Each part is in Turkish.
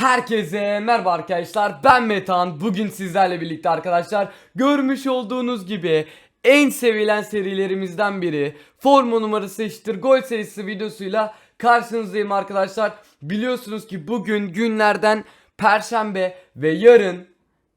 Herkese merhaba arkadaşlar ben Metan bugün sizlerle birlikte arkadaşlar görmüş olduğunuz gibi en sevilen serilerimizden biri forma numarası eşittir gol serisi videosuyla karşınızdayım arkadaşlar biliyorsunuz ki bugün günlerden perşembe ve yarın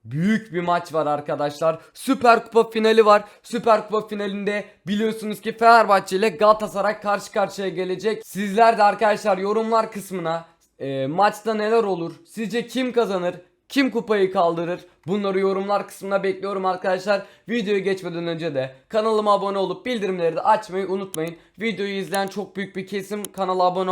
büyük bir maç var arkadaşlar. Süper Kupa finali var. Süper Kupa finalinde biliyorsunuz ki Fenerbahçe ile Galatasaray karşı karşıya gelecek. Sizler de arkadaşlar yorumlar kısmına e, maçta neler olur? Sizce kim kazanır? Kim kupayı kaldırır? Bunları yorumlar kısmına bekliyorum arkadaşlar. Videoyu geçmeden önce de kanalıma abone olup bildirimleri de açmayı unutmayın. Videoyu izleyen çok büyük bir kesim kanala abone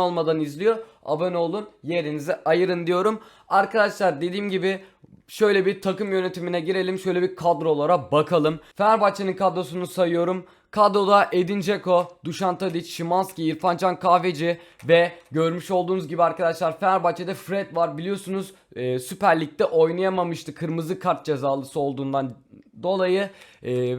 olmadan izliyor. Abone olun, yerinizi ayırın diyorum. Arkadaşlar dediğim gibi Şöyle bir takım yönetimine girelim. Şöyle bir kadrolara bakalım. Fenerbahçe'nin kadrosunu sayıyorum. Kadroda Edin Dzeko, Dušan Tadić, Şimanski, İrfancan Kahveci ve görmüş olduğunuz gibi arkadaşlar Fenerbahçe'de Fred var. Biliyorsunuz e, Süper Lig'de oynayamamıştı kırmızı kart cezalısı olduğundan dolayı E,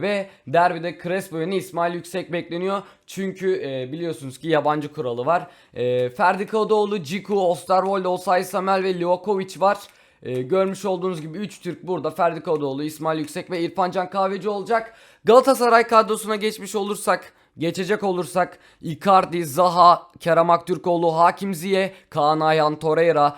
ve derbide Crespo yeni İsmail Yüksek bekleniyor. Çünkü e, biliyorsunuz ki yabancı kuralı var. E, Ferdi Kadıoğlu, Ciku, Osterwolde, Osay Samel ve Livakovic var. Ee, görmüş olduğunuz gibi 3 Türk burada Ferdi Kadıoğlu, İsmail Yüksek ve İrfancan Kahveci olacak. Galatasaray kadrosuna geçmiş olursak Geçecek olursak Icardi, Zaha, Kerem Aktürkoğlu, Hakim Ziye, Kaan Ayhan Torreira,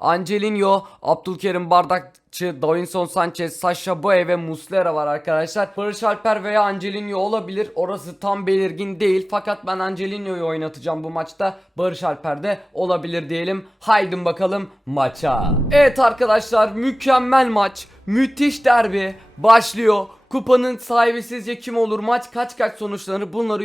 Angelinho, Abdülkerim Bardakçı, Davinson Sanchez, Sasha Boye ve Muslera var arkadaşlar. Barış Alper veya Angelinho olabilir. Orası tam belirgin değil. Fakat ben Angelinho'yu oynatacağım bu maçta. Barış Alper de olabilir diyelim. Haydi bakalım maça. Evet arkadaşlar mükemmel maç. Müthiş derbi başlıyor. Kupanın sahibi sizce kim olur? Maç kaç kaç sonuçlanır? Bunları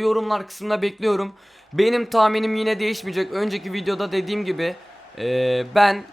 yorumlar kısmına bekliyorum. Benim tahminim yine değişmeyecek. Önceki videoda dediğim gibi eee, ben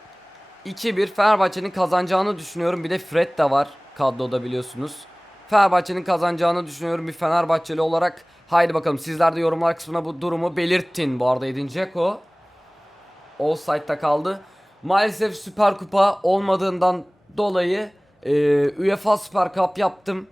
2-1 Fenerbahçe'nin kazanacağını düşünüyorum. Bir de Fred de var kadroda biliyorsunuz. Fenerbahçe'nin kazanacağını düşünüyorum bir Fenerbahçeli olarak. Haydi bakalım sizler de yorumlar kısmına bu durumu belirtin. Bu arada Edin Dzeko offside'da kaldı. Maalesef Süper Kupa olmadığından dolayı eee UEFA Süper Cup yaptım.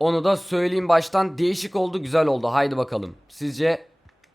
Onu da söyleyeyim baştan değişik oldu güzel oldu haydi bakalım. Sizce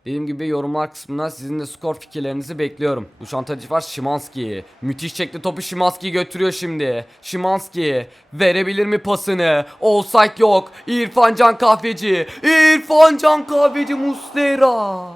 dediğim gibi yorumlar kısmına sizin de skor fikirlerinizi bekliyorum. Dušan Tadić var Şimanski. Müthiş çekti topu Şimanski götürüyor şimdi. Şimanski verebilir mi pasını? Offside yok. İrfan Can Kahveci. İrfan Can Kahveci Muslera.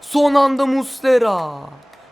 Son anda Muslera.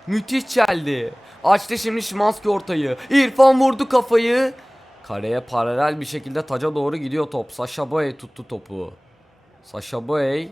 Müthiş çeldi. Açtı şimdi Şimanski ortayı. İrfan vurdu kafayı. Kareye paralel bir şekilde taca doğru gidiyor top. Sasha Boye tuttu topu. Sasha Boye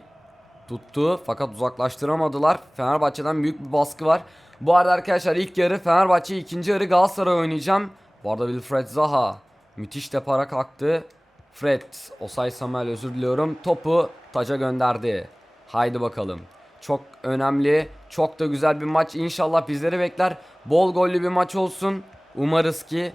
tuttu fakat uzaklaştıramadılar. Fenerbahçe'den büyük bir baskı var. Bu arada arkadaşlar ilk yarı Fenerbahçe ikinci yarı Galatasaray oynayacağım. Bu arada Wilfred Zaha müthiş depara kalktı. Fred, Osay Samuel özür diliyorum. Topu taca gönderdi. Haydi bakalım. Çok önemli, çok da güzel bir maç. İnşallah bizleri bekler. Bol gollü bir maç olsun. Umarız ki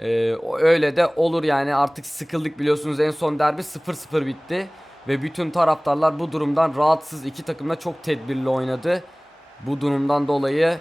ee, öyle de olur yani artık sıkıldık biliyorsunuz en son derbi 0-0 bitti. Ve bütün taraftarlar bu durumdan rahatsız iki takım da çok tedbirli oynadı. Bu durumdan dolayı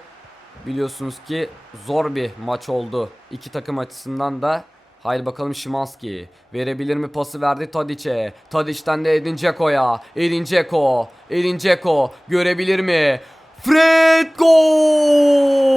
biliyorsunuz ki zor bir maç oldu. İki takım açısından da Haydi bakalım Şimanski verebilir mi pası verdi Tadiç'e. Tadiç'ten de Edin Dzeko'ya. Edin Dzeko. Edin Dzeko görebilir mi? Fred gol!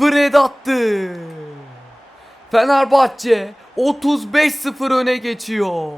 Fred attı. Fenerbahçe 35-0 öne geçiyor.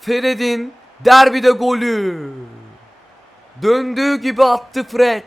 Fred'in derbide golü. Döndüğü gibi attı Fred.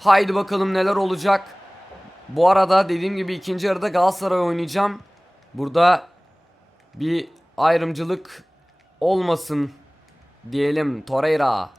Haydi bakalım neler olacak. Bu arada dediğim gibi ikinci yarıda Galatasaray oynayacağım. Burada bir ayrımcılık olmasın diyelim Torreira.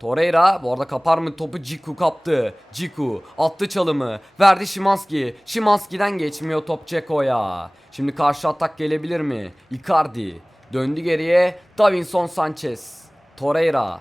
Torreira bu arada kapar mı topu Ciku kaptı. Ciku attı çalımı. Verdi Şimanski. Şimanski'den geçmiyor top Ceko'ya. Şimdi karşı atak gelebilir mi? Icardi. Döndü geriye. Davinson Sanchez. Torreira.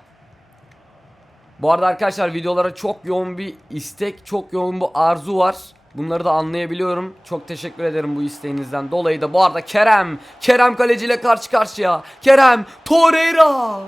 Bu arada arkadaşlar videolara çok yoğun bir istek, çok yoğun bir arzu var. Bunları da anlayabiliyorum. Çok teşekkür ederim bu isteğinizden dolayı da. Bu arada Kerem, Kerem kaleciyle karşı karşıya. Kerem, Torreira.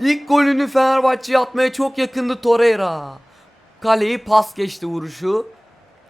İlk golünü Fenerbahçe'ye atmaya çok yakındı Torreira. Kaleyi pas geçti vuruşu.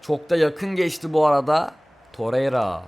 Çok da yakın geçti bu arada. Torreira.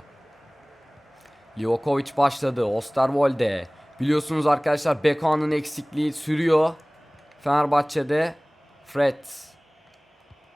Livakovic başladı. Osterwolde. Biliyorsunuz arkadaşlar Beko'nun eksikliği sürüyor. Fenerbahçe'de Fred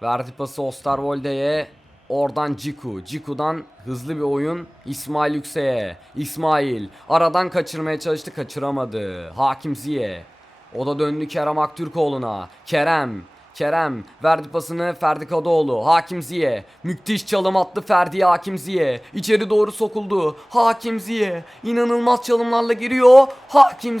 Verdi pası Osterwolde'ye. Oradan Ciku. Ciku'dan hızlı bir oyun İsmail Yüksek'e. İsmail aradan kaçırmaya çalıştı kaçıramadı. Hakim Ziye. O da döndü Kerem Aktürkoğlu'na. Kerem. Kerem verdi pasını Ferdi Kadıoğlu. Hakim Ziye. Müthiş çalım attı Ferdi'ye Hakim Ziye. İçeri doğru sokuldu. Hakim Ziye. İnanılmaz çalımlarla giriyor. Hakim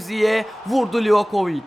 Ziye vurdu Livakovic.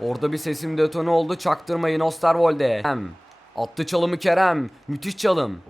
Orada bir sesim detone oldu. Çaktırmayın Osterwolde. Kerem. Attı çalımı Kerem. Müthiş çalım.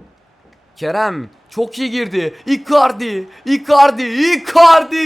Kerem çok iyi girdi. Icardi. Icardi. Icardi.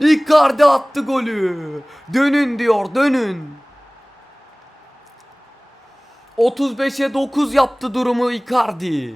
Icardi attı golü. Dönün diyor dönün. 35'e 9 yaptı durumu Icardi.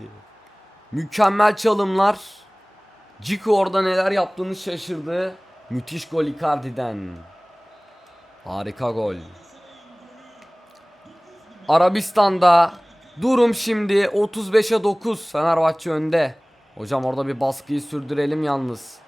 Mükemmel çalımlar. Ciku orada neler yaptığını şaşırdı. Müthiş gol Icardi'den. Harika gol. Arabistan'da durum şimdi 35'e 9 Fenerbahçe önde. Hocam orada bir baskıyı sürdürelim yalnız.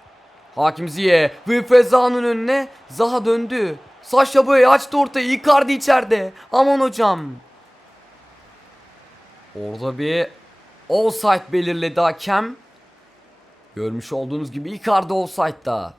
Hakim Ziye Wilfred Zaha'nın önüne Zaha döndü. Saşa Boey açtı ortayı Icardi içeride. Aman hocam. Orada bir offside belirledi hakem. Görmüş olduğunuz gibi Icardi offside'da.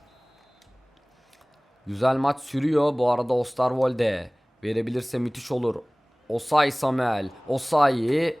Güzel maç sürüyor. Bu arada Osterwolde verebilirse müthiş olur. Osay Samuel. Osayi.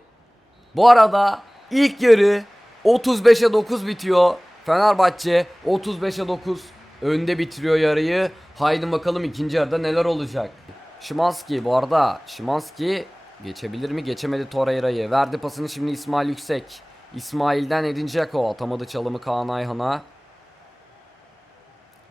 Bu arada ilk yarı 35'e 9 bitiyor. Fenerbahçe 35'e 9 önde bitiriyor yarıyı. Haydi bakalım ikinci yarıda neler olacak. Şimanski bu arada Şimanski geçebilir mi? Geçemedi Torreira'yı. Verdi pasını şimdi İsmail Yüksek. İsmail'den Edin Dzeko atamadı çalımı Kaan Ayhan'a.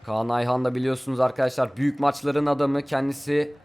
Kaan Ayhan da biliyorsunuz arkadaşlar büyük maçların adamı kendisi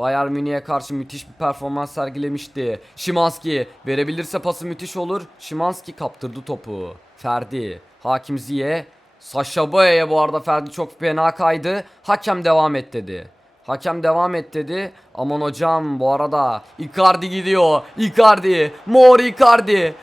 Bayern Münih'e karşı müthiş bir performans sergilemişti. Şimanski verebilirse pası müthiş olur. Şimanski kaptırdı topu. Ferdi, Hakim Ziye, Sasha Boye'ye bu arada Ferdi çok fena kaydı. Hakem devam et dedi. Hakem devam et dedi. Aman hocam bu arada Icardi gidiyor. Icardi, Mor Icardi.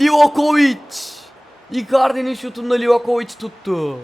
Livakovic. Icardi'nin şutunda Livakovic tuttu.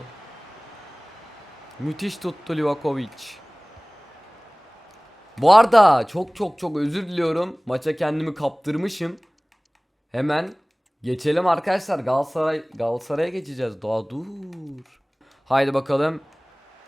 Müthiş tuttu Livakovic. Bu arada çok çok çok özür diliyorum. Maça kendimi kaptırmışım. Hemen geçelim arkadaşlar. Galatasaray Galatasaray'a geçeceğiz. Daha dur. Haydi bakalım.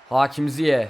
Hakim Ziye.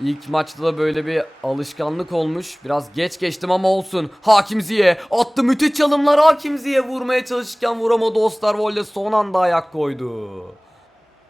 İlk maçta da böyle bir alışkanlık olmuş. Biraz geç geçtim ama olsun. Hakim Ziye attı müthiş çalımlar. Hakim Ziye vurmaya çalışırken vuramadı. Osterwolde son anda ayak koydu.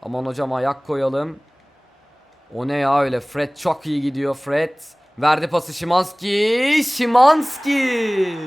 Aman hocam ayak koyalım. O ne ya öyle Fred çok iyi gidiyor Fred. Verdi pası Şimanski. Şimanski.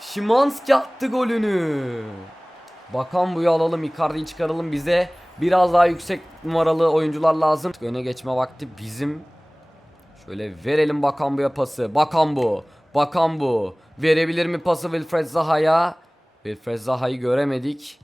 Şimanski attı golünü. Bakan buyu alalım Icardi'yi çıkaralım bize. Biraz daha yüksek numaralı oyuncular lazım. Öne geçme vakti bizim. Şöyle verelim Bakan buya pası. Bakan bu. Bakan bu. Verebilir mi pası Wilfred Zaha'ya? Wilfred Zaha'yı göremedik.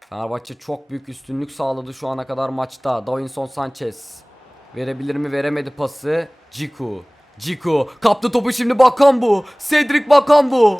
Fenerbahçe çok büyük üstünlük sağladı şu ana kadar maçta. Davinson Sanchez. Verebilir mi? Veremedi pası. Ciku. Ciku. Kaptı topu şimdi Bakan bu. Cedric Bakan bu.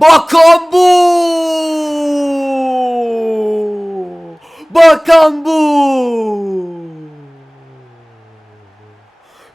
Bakan bu. Bakan bu.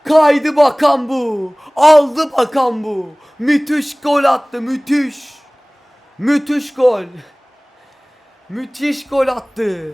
Kaydı Bakan bu. Aldı Bakan bu. Müthiş gol attı. Müthiş. Müthiş gol. Müthiş gol attı.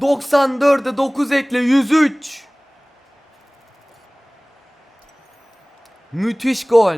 94'e 9 ekle 103. Müthiş gol.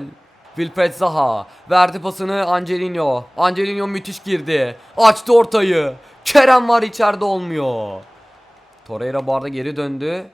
Wilfred Zaha verdi pasını Angelino. Angelino müthiş girdi. Açtı ortayı. Kerem var içeride olmuyor. Torreira bu arada geri döndü.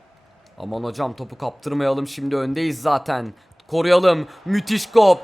Aman hocam topu kaptırmayalım şimdi öndeyiz zaten. Koruyalım. Müthiş kop.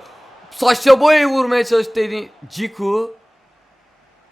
Sasha Boye'yi vurmaya çalıştı Edin. Ciku.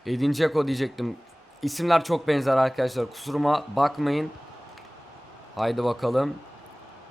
Edin Dzeko diyecektim. İsimler çok benzer arkadaşlar. Kusuruma bakmayın. Haydi bakalım.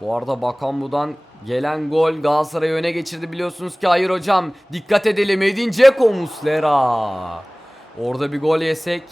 Bu arada Bakambu'dan gelen gol Galatasaray'ı öne geçirdi biliyorsunuz ki hayır hocam. Dikkat edelim Edin Dzeko Muslera. Orada bir gol yesek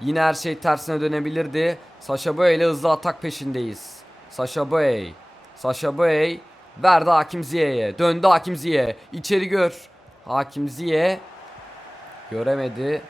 yine her şey tersine dönebilirdi. Sasha Boye ile hızlı atak peşindeyiz. Sasha Boye. Sasha Boye verdi Hakim Ziye'ye. Döndü Hakim Ziye. İçeri gör. Hakim Ziye göremedi.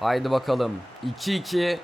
Haydi bakalım. 2-2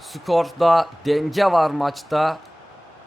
Skorda denge var maçta.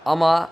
Ama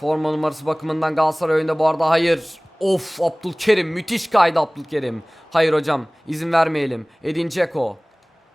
Forma numarası bakımından Galatasaray önünde bu arada hayır. Of Abdülkerim müthiş kaydı Abdülkerim. Hayır hocam izin vermeyelim. Edin Dzeko.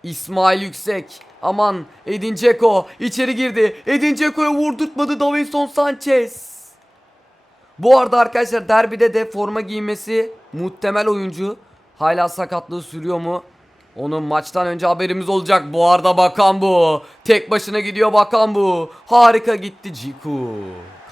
İsmail Yüksek. Aman Edin Dzeko içeri girdi. Edin Dzeko'ya vurdurtmadı Davinson Sanchez. Bu arada arkadaşlar derbide de forma giymesi muhtemel oyuncu. Hala sakatlığı sürüyor mu? Onun maçtan önce haberimiz olacak. Bu arada bakan bu. Tek başına gidiyor bakan bu. Harika gitti Ciku.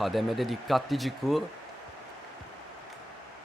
Kademede dikkatli Ciku.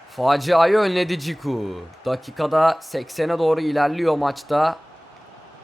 Faciayı önledi Ciku. Dakikada 80'e doğru ilerliyor maçta.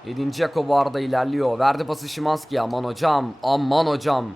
Edin Dzeko bu ilerliyor. Verdi pası Şimanski'ye. Aman hocam. Aman hocam.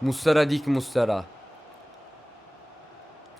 Mustera dik Mustera.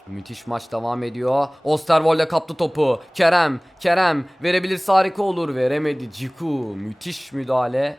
Müthiş maç devam ediyor. Osterwolde kaptı topu. Kerem, Kerem verebilirse harika olur. Veremedi. Ciku müthiş müdahale.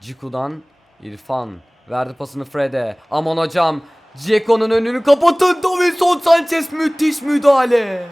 Ciku'dan İrfan verdi pasını Fred'e. Aman hocam. Ceko'nun önünü kapatın. Davinson Sanchez müthiş müdahale.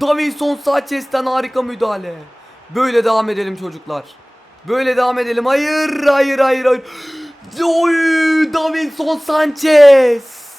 Davinson Sanchez'ten harika müdahale. Böyle devam edelim çocuklar. Böyle devam edelim. Hayır, hayır, hayır, hayır. Oy, Davinson Sanchez.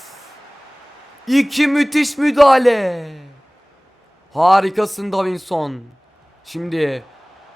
İki müthiş müdahale. Harikasın Davinson. Şimdi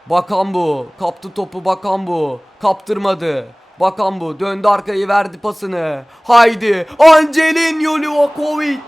bakan bu. Kaptı topu bakan bu. Kaptırmadı. Bakan bu. Döndü arkayı verdi pasını. Haydi. Angelin Livakovic.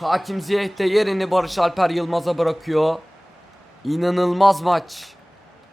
Hakim Ziyech de yerini Barış Alper Yılmaz'a bırakıyor. İnanılmaz maç.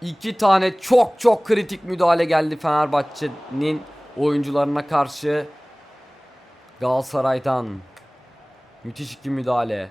İki tane çok çok kritik müdahale geldi Fenerbahçe'nin oyuncularına karşı. Galatasaray'dan. Müthiş iki müdahale.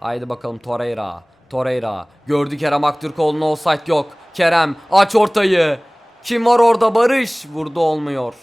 Haydi bakalım Torreira. Torreira. Gördü Kerem Aktürkoğlu'na offside yok. Kerem aç ortayı. Kim var orada Barış? Vurdu olmuyor.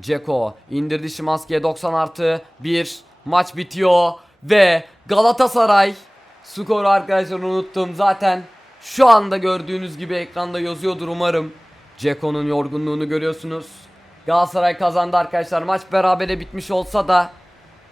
Ceko indirdi Şimanski'ye 90 artı 1. Maç bitiyor. Ve Galatasaray skoru arkadaşlar unuttum. Zaten şu anda gördüğünüz gibi ekranda yazıyordur umarım. Ceko'nun yorgunluğunu görüyorsunuz. Galatasaray kazandı arkadaşlar. Maç berabere bitmiş olsa da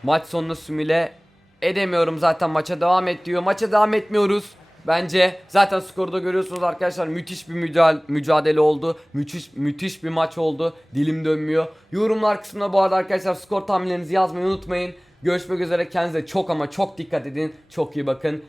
maç sonunu simüle edemiyorum zaten maça devam et diyor. Maça devam etmiyoruz. Bence zaten skoru da görüyorsunuz arkadaşlar. Müthiş bir mücadele, mücadele oldu. Müthiş müthiş bir maç oldu. Dilim dönmüyor. Yorumlar kısmına bu arada arkadaşlar skor tahminlerinizi yazmayı unutmayın. Görüşmek üzere. Kendinize çok ama çok dikkat edin. Çok iyi bakın.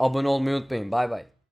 Abone olmayı unutmayın. Bay bay.